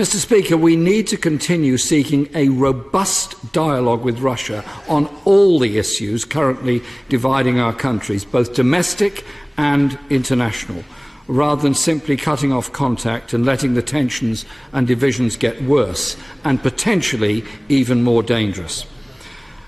Mr. Speaker, we need to continue seeking a robust dialogue with Russia on all the issues currently dividing our countries, both domestic and international, rather than simply cutting off contact and letting the tensions and divisions get worse and potentially even more dangerous.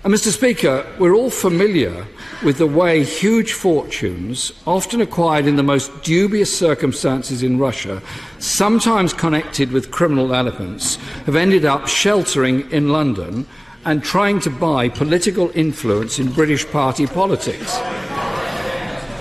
Uh, and Mr. Speaker, we're all familiar with the way huge fortunes, often acquired in the most dubious circumstances in Russia, sometimes connected with criminal elements, have ended up sheltering in London and trying to buy political influence in British party politics.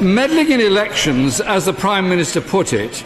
Meddling in elections, as the Prime Minister put it,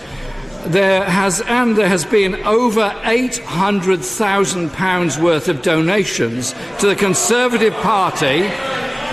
there has and there has been over £800,000 worth of donations to the Conservative Party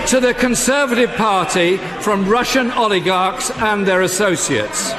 to the Conservative Party from Russian oligarchs and their associates.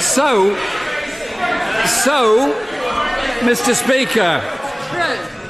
So, so, Mr. Speaker,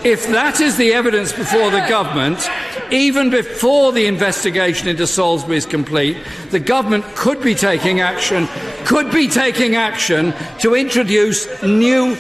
if that is the evidence before the government, even before the investigation into Salisbury is complete, the government could be taking action, could be taking action to introduce new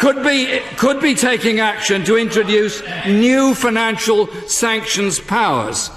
could be, could be taking action to introduce new financial sanctions powers.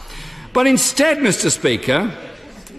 But instead, Mr. Speaker,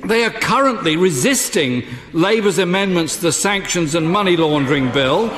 they are currently resisting Labour's amendments to the Sanctions and Money Laundering Bill,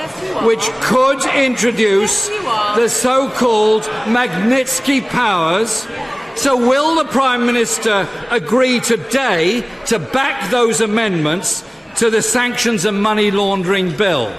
which could introduce the so called Magnitsky powers. So, will the Prime Minister agree today to back those amendments to the Sanctions and Money Laundering Bill?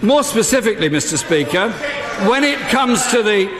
More specifically, Mr. Speaker, when it comes to the